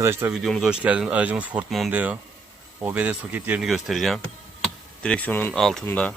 Arkadaşlar videomuza hoş geldiniz. Aracımız Ford Mondeo. OBD soket yerini göstereceğim. Direksiyonun altında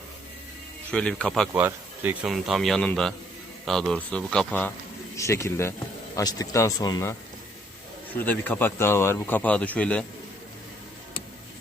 şöyle bir kapak var. Direksiyonun tam yanında daha doğrusu bu kapağı şu şekilde açtıktan sonra şurada bir kapak daha var. Bu kapağı da şöyle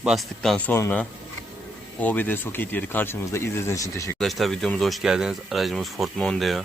bastıktan sonra OBD soket yeri karşımızda. İzlediğiniz için teşekkür ederim. Arkadaşlar videomuza hoş geldiniz. Aracımız Ford Mondeo.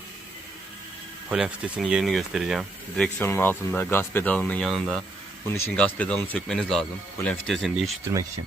Polen fitesinin yerini göstereceğim. Direksiyonun altında, gaz pedalının yanında. Bunun için gaz pedalını sökmeniz lazım. Polen fitesini değiştirmek için.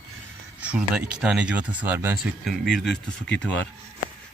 Şurada iki tane civatası var. Ben söktüm. Bir de üstte soketi var.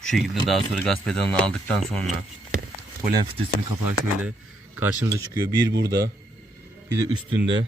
Şu şekilde daha sonra gaz pedalını aldıktan sonra polen fitesinin kapağı şöyle karşımıza çıkıyor. Bir burada. Bir de üstünde.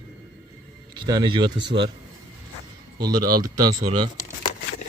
iki tane civatası var. Onları aldıktan sonra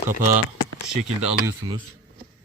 kapağı şu şekilde alıyorsunuz.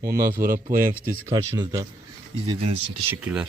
Ondan sonra polen fitesi karşınızda. İzlediğiniz için teşekkürler.